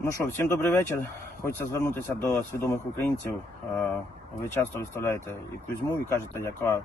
Ну що, всім добрий вечір. Хочеться звернутися до свідомих українців. Е, Ви часто виставляєте і Кузьму і кажете, яка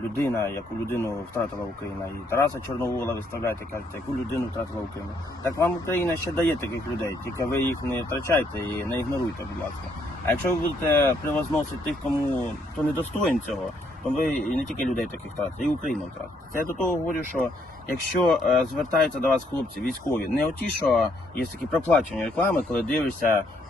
людина, яку людину втратила Україна. І Тараса Чорновола виставляєте, кажете, яку людину втратила Україна. Так вам Україна ще дає таких людей, тільки ви їх не втрачайте і не ігноруйте, будь ласка. А якщо ви будете превозносити тих, кому хто не достоїн цього, то ви і не тільки людей таких втратите, і Україну втратите. Це я до того говорю, що якщо е, звертаються до вас хлопці військові, не оті, що є такі проплачені реклами, коли дивишся,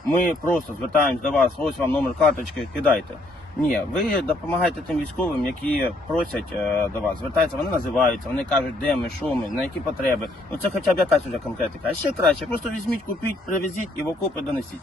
ми просто звертаємось до вас, ось вам номер карточки, кидайте. Ні, ви допомагаєте тим військовим, які просять е, до вас, звертаються, вони називаються, вони кажуть, де ми, що ми, на які потреби. Ну це хоча б якась вже конкретика. А ще краще, просто візьміть, купіть, привезіть і в окопи донесіть.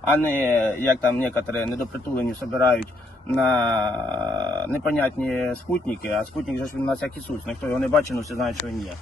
А не як там некоторі недопритулені собирають на непонятні спутники, а спутник же ж він у нас як Ісус, ніхто його не бачить, але всі знають, що він є.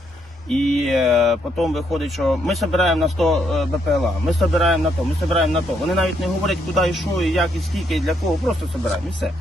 І е, потім виходить, що ми збираємо на 100 е, БПЛА, ми збираємо на то, ми збираємо на то. Вони навіть не говорять, куди і що, і як, і скільки, і для кого, просто збираємо і все.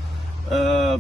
Е,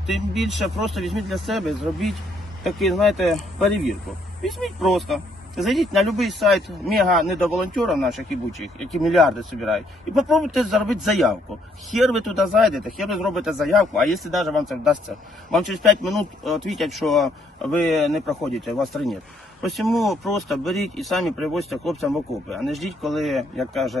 тим більше просто візьміть для себе, зробіть таку, знаєте, перевірку. Візьміть просто. Зайдіть на будь-який сайт мега недоволонтерів наших ібучих, які мільярди збирають, і попробуйте зробити заявку. Хер ви туди зайдете, хер ви зробите заявку, а якщо навіть вам це вдасться, вам через 5 минут відповідять, що ви не проходите, вас тренер. Посему просто беріть і самі привозьте хлопцям в окопи, а не ждіть, коли, як каже,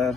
е,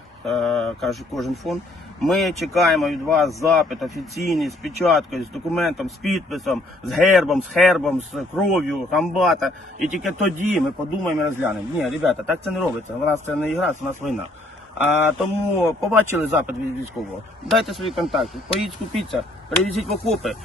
каже кожен фонд, ми чекаємо від вас запит офіційний з печаткою, з документом, з підписом, з гербом, з хербом, з кров'ю, гамбата. І тільки тоді ми подумаємо і розглянемо. Ні, ребята, так це не робиться. У нас це не ігра, це у нас війна. А тому побачили запит від військового. Дайте свої контакти, поїдь скупіться, привезіть в окопи.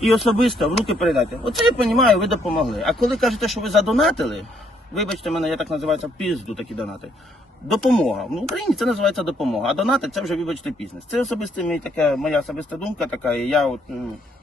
І особисто в руки передайте. Оце я розумію, ви допомогли. А коли кажете, що ви задонатили, вибачте мене, я так називається пізду такі донати. Допомога. Ну, в Україні це називається допомога. А донати це вже, вибачте, бізнес. Це особисто мій така, моя особиста думка така. І я, от,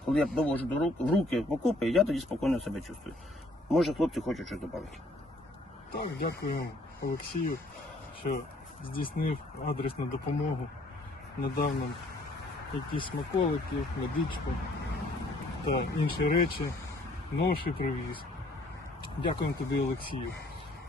коли я довожу до рук, в руки в окопи, я тоді спокійно себе чувствую. Може, хлопці хочуть щось додати. Так, дякую Олексію, що здійснив адресну допомогу, надав нам якісь смаколики, медичку та інші речі, ноші привіз. Дякуємо тобі, Олексію.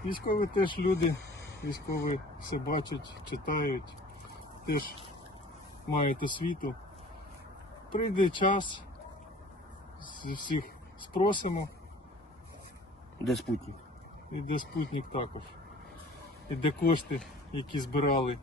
Військові теж люди, військові все бачать, читають, теж мають освіту. Прийде час, з всіх спросимо. Де спутник? Іде спутник також. Іде кошти, які збирали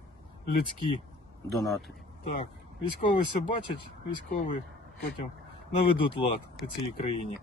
людські. Донати. Так. Військові все бачать, військові потім наведуть лад у цій країні.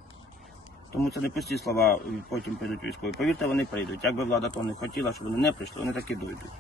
Тому це не пусті слова, потім прийдуть військові. Повірте, вони прийдуть. Якби влада того не хотіла, щоб вони не прийшли, вони таки дойдуть.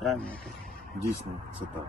Правильно? Дійсно, це так.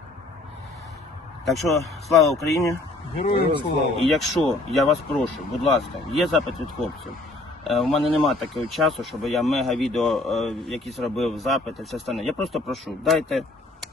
Так що слава Україні! Героям слава! І якщо я вас прошу, будь ласка, є запит від хлопців. Е, У мене немає такого часу, щоб я мега відео е, якісь робив запит і все остальне. Я просто прошу, дайте,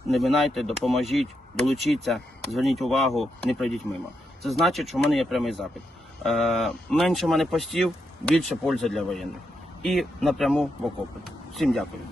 не минайте, допоможіть, долучіться, зверніть увагу, не пройдіть мимо. Це значить, що в мене є прямий запит. Е, менше мене постів, більше пользи для воєнних. І напряму в окопи. Всім дякую.